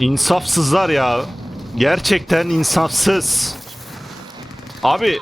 İnsafsızlar ya. Gerçekten insafsız. Abi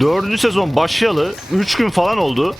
dördüncü sezon başlayalı 3 gün falan oldu.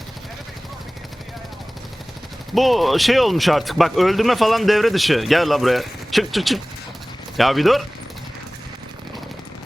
Bu şey olmuş artık bak öldürme falan devre dışı. Gel la buraya. Çık çık çık. Ya bir dur.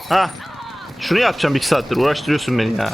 Ha. Şunu yapacağım 2 saattir uğraştırıyorsun beni ya.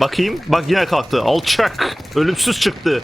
Bakayım. Bak yine kalktı. Alçak. Ölümsüz çıktı.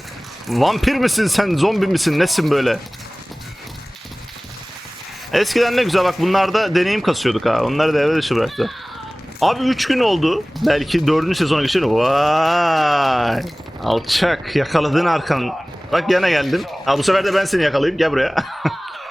Vampir misin sen? Zombi misin? Nesin böyle? Eskiden ne güzel bak bunlarda deneyim kasıyorduk ha. Onları devre dışı bıraktı. Abi 3 gün oldu. Belki 4. sezona geçelim. Vay. Alçak. Yakaladın arkan. Bak yana geldim. Ha bu sefer de ben seni yakalayayım. Gel buraya.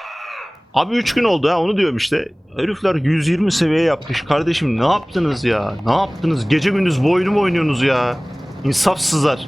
Abi 3 gün oldu ha onu diyorum işte. Herifler 120 seviye yapmış. Kardeşim ne yaptınız ya? Ne yaptınız? Gece gündüz bu oyunu mu oynuyorsunuz ya? İnsafsızlar.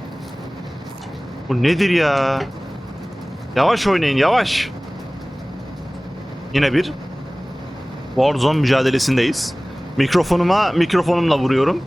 Bu nedir ya? Yavaş oynayın yavaş. Yine bir Warzone mücadelesindeyiz. Mikrofonuma mikrofonumla vuruyorum.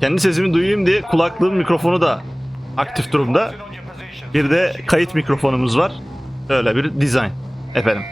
Kendi sesimi duyayım diye kulaklığım mikrofonu da aktif durumda. Bir de kayıt mikrofonumuz var. Öyle bir dizayn efendim.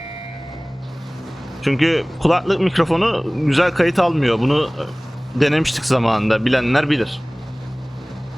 Çünkü kulaklık mikrofonu güzel kayıt almıyor. Bunu denemiştik zamanında. Bilenler bilir.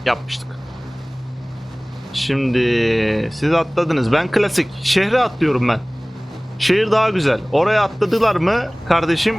Yapmıştık. Şimdi siz atladınız. Ben klasik. Şehre atlıyorum ben. Şehir daha güzel. Oraya atladılar mı kardeşim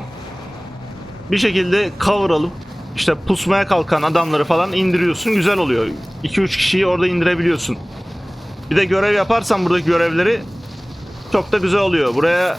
bir şekilde cover alıp işte pusmaya kalkan adamları falan indiriyorsun. Güzel oluyor. 2-3 kişiyi orada indirebiliyorsun. Bir de görev yaparsan buradaki görevleri çok da güzel oluyor. Buraya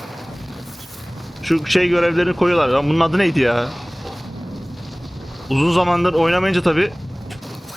şu şey görevlerini koyuyorlar. Lan bunun adı neydi ya? Uzun zamandır oynamayınca tabi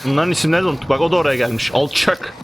bunların isimlerini unuttuk. Bak o da oraya gelmiş. Alçak.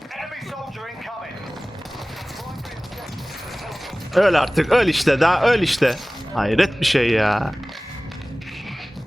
Öl artık. Öl işte. Daha öl işte. Hayret bir şey ya.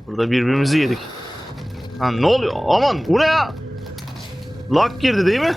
Burada birbirimizi yedik. Ha ne oluyor? Aman bu ne ya? Lock girdi değil mi?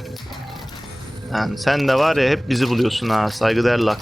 Lan sen de var ya hep bizi buluyorsun ha. Saygıdeğer Lock.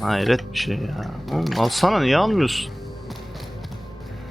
Hayret bir şey ya. Oğlum, alsana niye almıyorsun?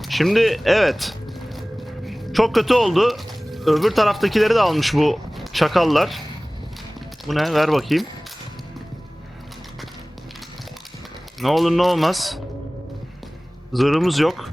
Şimdi evet. Çok kötü oldu. Öbür taraftakileri de almış bu çakallar. Bu ne? Ver bakayım. Ne olur ne olmaz. Zırhımız yok.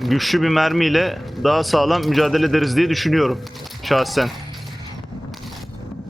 Güçlü bir mermiyle daha sağlam mücadele ederiz diye düşünüyorum. Şahsen.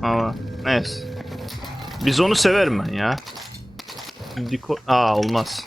Ama neyse. Biz onu severim ben ya. Diko Aa olmaz.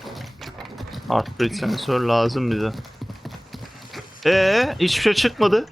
Heartbeat sensör lazım bize. Ee, hiçbir şey çıkmadı.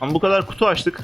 Ama bu kadar kutu açtık.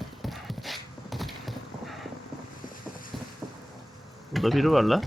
Burada biri var la.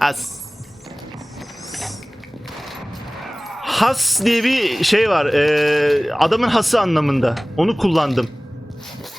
As. Has diye bir şey var. Ee, adamın hası anlamında. Onu kullandım.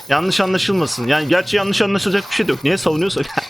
Yanlış anlaşılmasın. Yani gerçi yanlış anlaşılacak bir şey de yok. Niye savunuyorsak?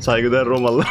Saygıdeğer Romalı.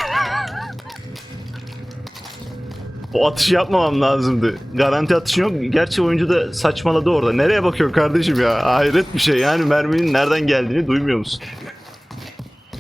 O atışı yapmamam lazımdı. Garanti atışı yok. Gerçi oyuncu da saçmaladı orada. Nereye bakıyor kardeşim ya? Hayret bir şey. Yani merminin nereden geldiğini duymuyor musun?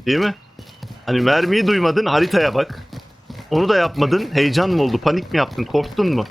Değil mi? Hani mermiyi duymadın haritaya bak. Onu da yapmadın. Heyecan mı oldu? Panik mi yaptın? Korktun mu?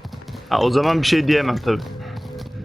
Ha, o zaman bir şey diyemem tabii.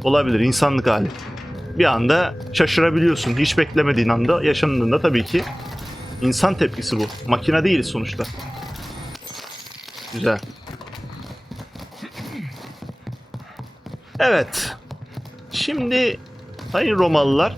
Olabilir. insanlık hali. Bir anda şaşırabiliyorsun. Hiç beklemediğin anda yaşandığında tabii ki insan tepkisi bu. Makine değiliz sonuçta. Güzel. Evet. Şimdi sayın Romalılar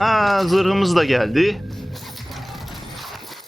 Aa zırhımız da geldi.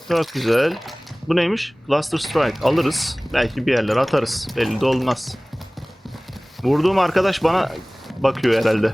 Çok güzel. Bu neymiş? Cluster Strike. Alırız. Belki bir yerlere atarız. Belli de olmaz. Vurduğum arkadaş bana bakıyor herhalde.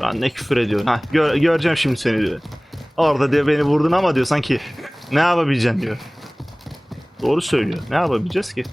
Lan ne küfür ediyor. Ha gör- göreceğim şimdi seni diyor. Orada diyor beni vurdun ama diyor sanki ne yapabileceksin diyor. Doğru söylüyor. Ne yapabileceğiz ki?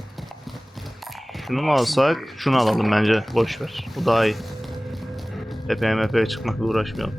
Şunu mu alsak? Şunu alalım bence. Boş ver. Bu daha iyi. Epey mepeye çıkmakla uğraşmayalım.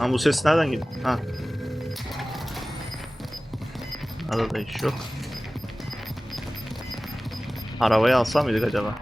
Lan bu ses nereden geliyor? Ha. Arada da iş yok. Arabayı alsam mıydık acaba?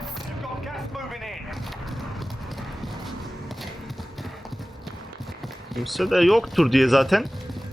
Kimse de yoktur diye zaten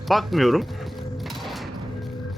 bakmıyorum.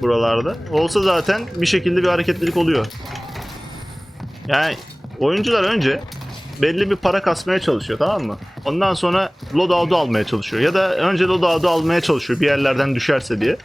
Buralarda. Olsa zaten bir şekilde bir hareketlilik oluyor. Yani oyuncular önce belli bir para kasmaya çalışıyor tamam mı? Ondan sonra loadout'u almaya çalışıyor. Ya da önce loadout'u almaya çalışıyor bir yerlerden düşerse diye.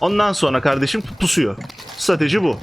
Ondan sonra kardeşim pusuyor. Strateji bu.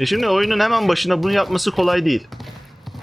E şimdi oyunun hemen başında bunu yapması kolay değil.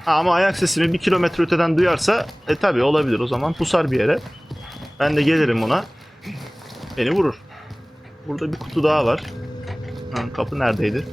Ama ayak sesimi bir kilometre öteden duyarsa e tabi olabilir o zaman pusar bir yere. Ben de gelirim ona. Beni vurur. Burada bir kutu daha var. Lan kapı neredeydi?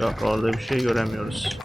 Yok orada bir şey göremiyoruz.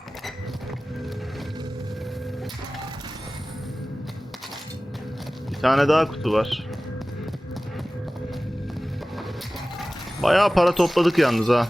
Bir tane daha kutu var. Bayağı para topladık yalnız ha.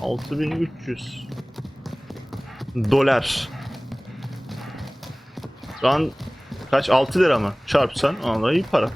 6300 dolar. Şu an kaç 6 lira mı? Çarpsan Allah iyi para.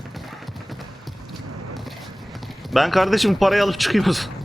Ben kardeşim parayı alıp çıkayım o zaman.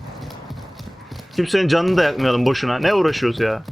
Kimsenin canını da yakmayalım boşuna. Ne uğraşıyoruz ya?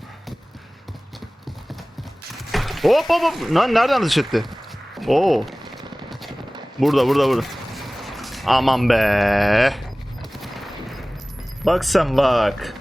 Hop hop hop. Lan nereden ateş etti? Oo. Burada burada burada. Aman be. Bak sen bak.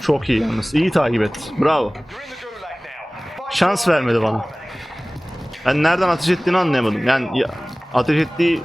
Çok iyi yalnız. İyi takip et. Bravo. Şans vermedi bana. Ben nereden ateş ettiğini anlayamadım. Yani ya- ateş ettiği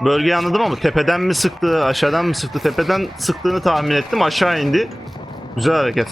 bölgeyi anladım ama tepeden mi sıktı, aşağıdan mı sıktı? Tepeden sıktığını tahmin ettim. Aşağı indi. Güzel hareket.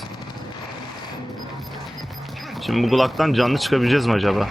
Şimdi bu kulaktan canlı çıkabileceğiz mi acaba?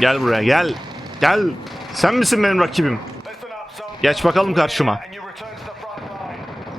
Gel buraya gel. Gel. Sen misin benim rakibim? Geç bakalım karşıma.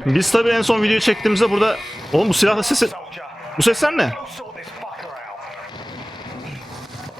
Biz tabii en son videoyu çektiğimizde burada... Oğlum bu silahla sesi... Bu sesler ne?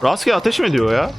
Rastgele ateş mi ediyor ya?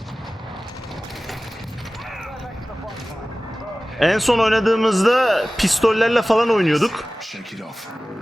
En son oynadığımızda pistollerle falan oynuyorduk.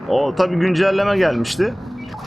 O tabi güncelleme gelmişti.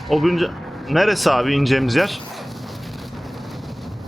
O günce... Neresi abi ineceğimiz yer?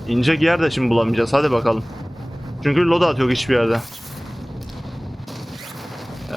İnecek yer de şimdi bulamayacağız. Hadi bakalım. Çünkü loadout yok hiçbir yerde.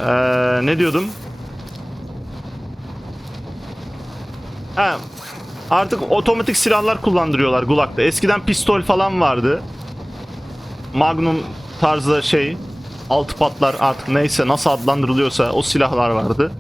Ee, ne diyordum? Ha, artık otomatik silahlar kullandırıyorlar Gulag'da. Eskiden pistol falan vardı. Magnum tarzı şey. Altı patlar artık neyse nasıl adlandırılıyorsa o silahlar vardı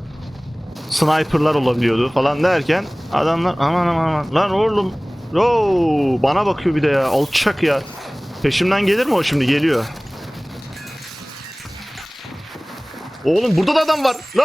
sniperlar olabiliyordu falan derken adamlar aman aman aman lan oğlum Oo, bana bakıyor bir de ya alçak ya peşimden gelir mi o şimdi geliyor oğlum burada da adam var no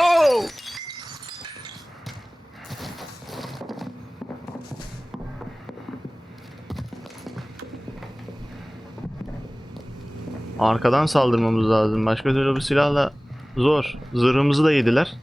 Arkadan saldırmamız lazım. Başka türlü bu silahla zor. Zırhımızı da yediler.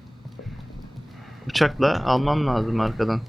Bıçakla almam lazım arkadan.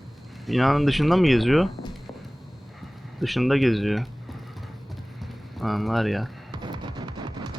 Binanın dışında mı geziyor? Dışında geziyor. Aman var ya.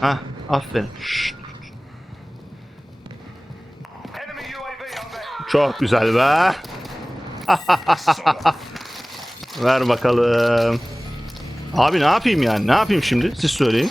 Hah aferin. Şşt. Çok güzel be. Ver bakalım. Abi ne yapayım yani? Ne yapayım şimdi? Siz söyleyin.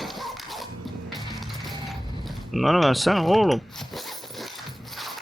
Bunları versen oğlum.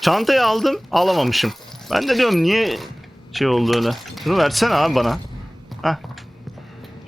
Çantayı aldım, alamamışım. Ben de diyorum niye şey oldu öyle. Şunu versene abi bana. Heh.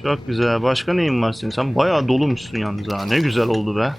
Çok güzel. Başka neyin var senin? Sen bayağı dolumuşsun yalnız ha. Ne güzel oldu be.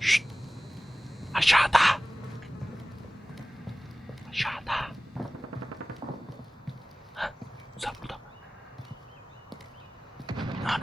Şşt. Aşağıda. Aşağıda. Heh, Sen burada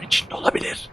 içinde olabilir.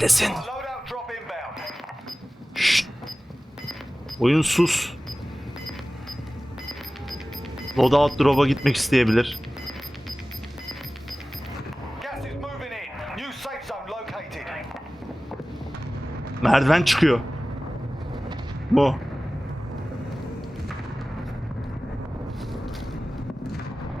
Neredesin? Şşt. Oyun sus. Loadout drop'a gitmek isteyebilir. Merdiven çıkıyor. Bu.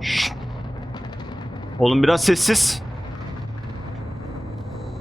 Şşt. Oğlum biraz sessiz.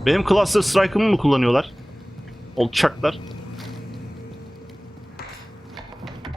Benim Cluster Strike'ımı mı kullanıyorlar? Olçaklar.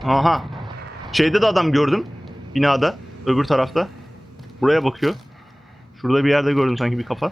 Aha. Şeyde de adam gördüm. Binada. Öbür tarafta. Buraya bakıyor. Şurada bir yerde gördüm sanki bir kafa.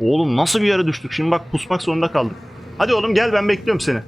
Oğlum nasıl bir yere düştük? Şimdi bak pusmak zorunda kaldık. Hadi oğlum gel ben bekliyorum seni.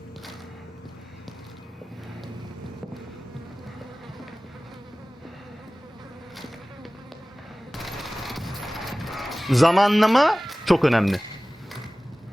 Zamanlama çok önemli.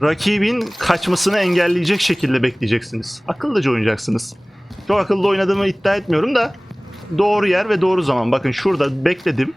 Rakibin kaçmasını engelleyecek şekilde bekleyeceksiniz. Akıllıca oynayacaksınız. Çok akıllı oynadığımı iddia etmiyorum da doğru yer ve doğru zaman. Bakın şurada bekledim.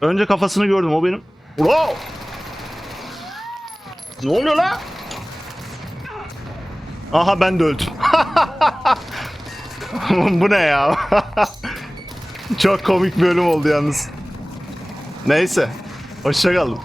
Önce kafasını gördüm o benim. Bro! Ne oluyor lan? Aha ben de öldüm. Bu ne ya? Çok komik bölüm oldu yalnız. Neyse. Hoşçakalın.